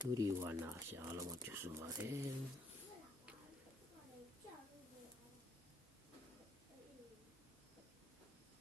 ဒုရီဝနာရှာအားလုံးကိုကျေးဇူးပါတယ်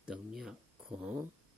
တုံညခွန်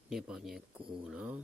နှစ်ပေါင်းချင်း9နော်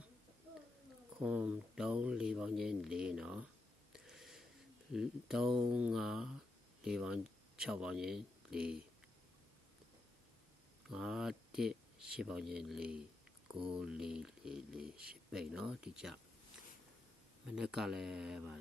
ခွန်3 4ပေါင်းချင်း4နော်3 5 4ပေါင်း6ပေါင်းချင်း4 5 1 10ပေါင်းချင်း4 9 4 4 4 10ပိတ်နော်ဒီကြ မနေ့ကလည်းဗာ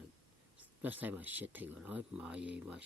ပတ်ဆိုင်မှာရှစ်ထိပ်ကောနော်မာရီမှာ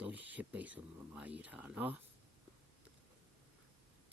3 10ပိတ်ဆိုမှမာရီထားနော်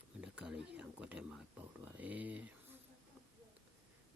မနေ့ကလည်းရံကွက်ထဲမှာပေါက်သွားတယ်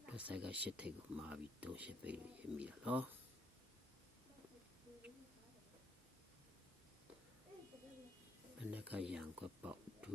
ပတ်ဆိုင်ကရှစ်ထိပ်ကိုမာပြီး3 10ပိတ်လို့ရေးမိတာနော်မနေ့ကရံကွက်ပေါက်ဒု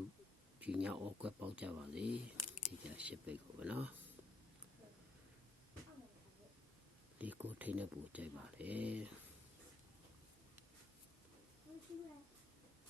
ဒီညအောက်ကွက်ပေါက်ကြပါစေဒီကြရှစ်ပိတ်ကိုပဲနော်ဒီ ကိုထိနေပူကြိုက်ပါလေ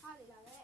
ဟာလေလာလေမ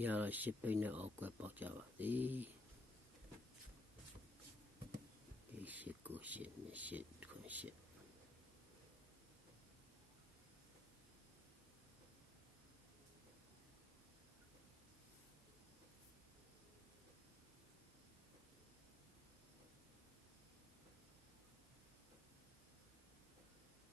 ညတော့ရှစ်ပိတ်နဲ့အောက်ကွက်ပေါက်ကြပါစေဒီရှစ်ကိုရှစ်နှစ်ရှစ်ခွန်ရှစ်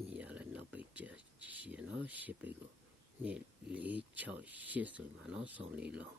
စီရလည်းနောက်ပိတ်ကြရှိရနော်ရှစ်ပိတ်ကိုနှစ်၄6 8ဆိုမှနော်စုံလေးလုံး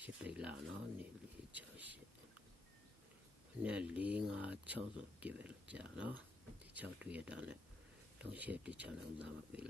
ရှစ်ပိတ်လာနော်နှစ်၄6 8နဲ့၄5 6ဆိုပြည့်ပဲလို့ကြာနော်ဒီ6တွေ့ရတာနဲ့လုံးရှစ်တစ်ချောင်းလုံးသားမပိတ်